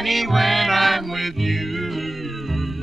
shiny when I'm with you.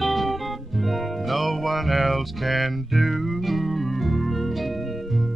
No one else can do.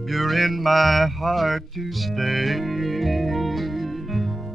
You're in my heart to stay.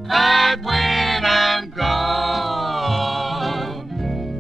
But when I'm gone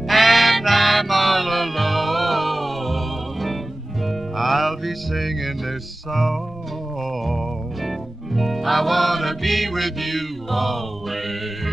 and I'm all alone, I'll be singing this song. I wanna be with you always.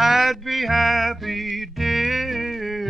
I'd be happy, dear,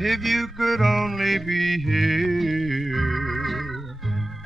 if you could only be here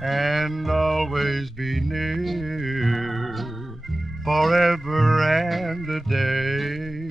and always be near, forever and a day.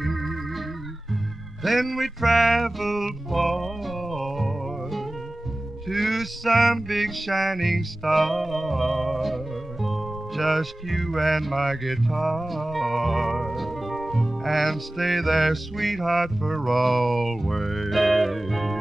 Then we travel far to some big shining star, just you and my guitar and stay there, sweetheart, for always.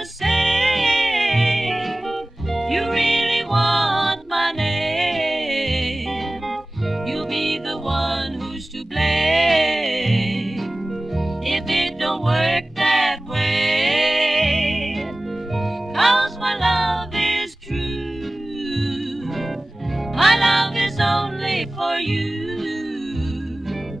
You.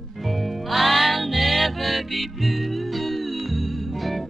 I'll never be blue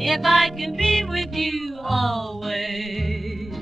if I can be with you always.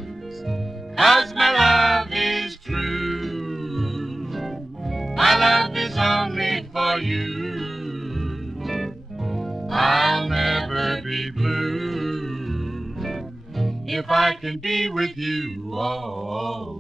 Cause my love is true. My love is only for you. I'll never be blue if I can be with you always.